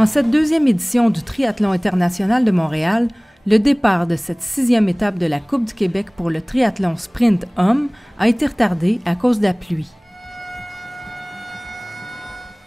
En cette deuxième édition du Triathlon international de Montréal, le départ de cette sixième étape de la Coupe du Québec pour le triathlon sprint homme a été retardé à cause de la pluie.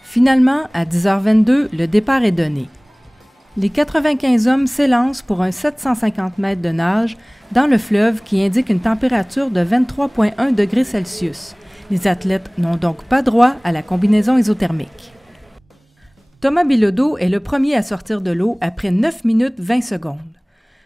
Finalement, à 10h22, le départ est donné. Les 95 hommes s'élancent pour un 750 mètres de nage dans le fleuve qui indique une température de 23,1 degrés Celsius. Les athlètes n'ont donc pas droit à la combinaison isothermique. Thomas Bilodeau est le premier à sortir de l'eau après 9 minutes 20 secondes,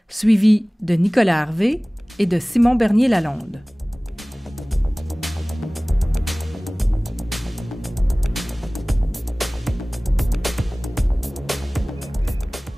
suivi de Nicolas Harvey et de Simon Bernier-Lalonde.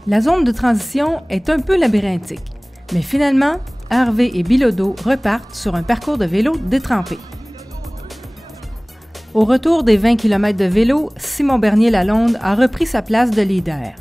La zone de transition est un peu labyrinthique, mais finalement, Harvey et Bilodeau repartent sur un parcours de vélo détrempé. Au retour des 20 km de vélo, Simon Bernier-Lalonde a repris sa place de leader.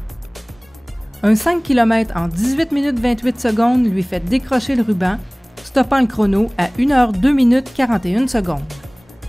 Un 5 km en 18 minutes 28 secondes lui fait décrocher le ruban, stoppant le chrono à 1 h 2 minutes 41 secondes.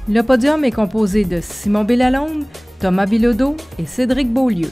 Le podium est composé de Simon Bellalonde, Thomas Bilodeau et Cédric Beaulieu.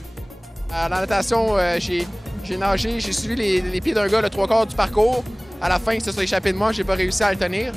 À la euh, j'ai nagé, j'ai suivi les, pieds d'un gars le trois quarts du parcours. À la fin, il s'est échappé de moi, j'ai pas réussi à le tenir.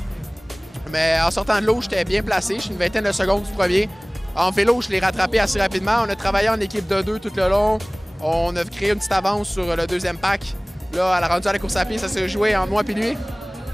Mais en sortant de l'eau, j'étais bien placé, je suis une vingtaine de secondes du premier. En vélo, je l'ai rattrapé assez rapidement. On a travaillé en équipe de deux tout le long. On a créé une petite avance sur le deuxième pack. Là, à la rendue à la course à pied, ça s'est joué entre moi et lui.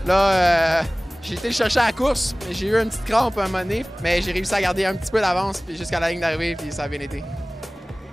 Là, euh, j'ai été le chercher à la course, j'ai eu une petite crampe à un moment donné, mais j'ai réussi à garder un petit peu d'avance jusqu'à la ligne d'arrivée, puis ça a bien été.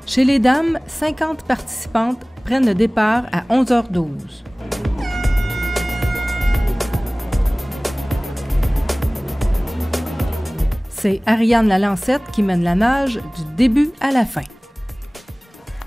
Chez les dames, 50 participantes prennent le départ à 11h12. C'est Ariane Lalancette qui mène la nage du début à la fin.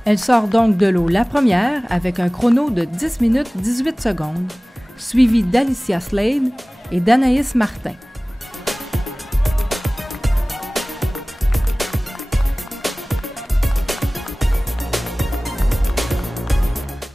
Elle sort donc de l'eau la première avec un chrono de 10 minutes 18 secondes, suivi d'Alicia Slade et d'Anaïs Martin.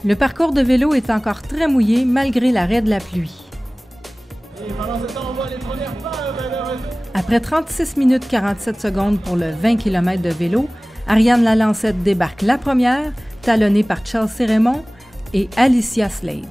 Le parcours de vélo est encore très mouillé malgré l'arrêt de la pluie. Après 36 minutes 47 secondes pour le 20 km de vélo, Ariane Lalancette débarque la première, talonnée par Chelsea Raymond et Alicia Slade.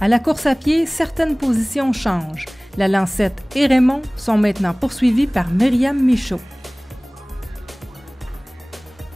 À la course à pied, certaines positions changent. La Lancette et Raymond sont maintenant poursuivis par Myriam Michaud.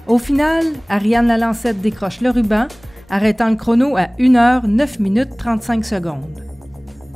Au final, Ariane Lalancette décroche le ruban, arrêtant le chrono à 1 h 9 minutes 35 secondes.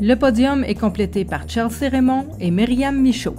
Le podium est complété par Chelsea Raymond et Myriam Michaud.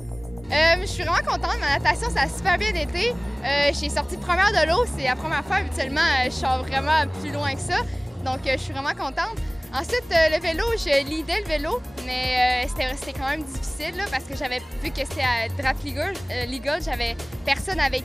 Euh, je suis vraiment contente. Ma natation, ça a super bien été. Euh, j'ai sorti première de l'eau. C'est la première fois. Habituellement, euh, je sors vraiment plus loin que ça. Donc, je suis vraiment contente. Ensuite, le vélo, je lidais le vélo, mais c'était quand même difficile parce que j'avais vu que c'était à Draft Legal, j'avais personne avec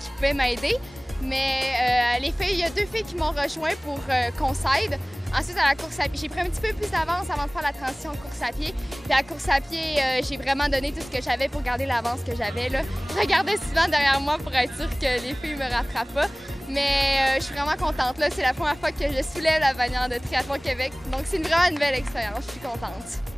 qui pouvait m'aider. Mais les filles, il y a deux filles qui m'ont rejoint pour qu'on s'aide. Ensuite, à la course à pied, j'ai pris un petit peu plus d'avance avant de faire la transition course à pied. Puis à la course à pied, euh, j'ai vraiment donné tout ce que j'avais pour garder l'avance que j'avais. Je regardais souvent derrière moi pour être sûr que les filles me rattrapent pas. Mais euh, je suis vraiment contente. C'est la première fois que je soulève la bannière de Triathlon Québec. Donc c'est vraiment une belle expérience. Je suis contente.